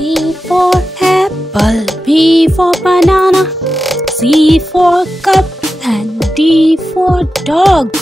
For apple, B for banana, C for cup, and D for dog.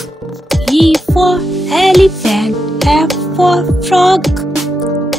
E for elephant, F for frog,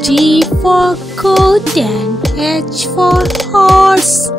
G for goat, and H for horse.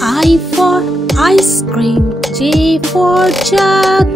I for ice cream, J for jug,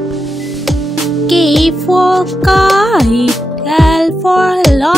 K for kite, L for lion,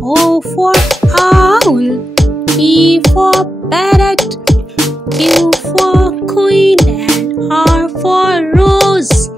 O for owl, P for parrot, Q for queen, and R for rose.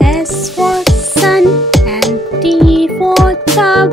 S for sun and T for tub.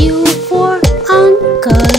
U for uncle.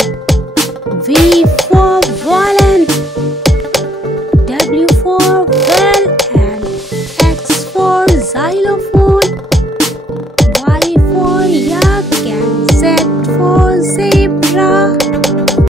V for violin. W for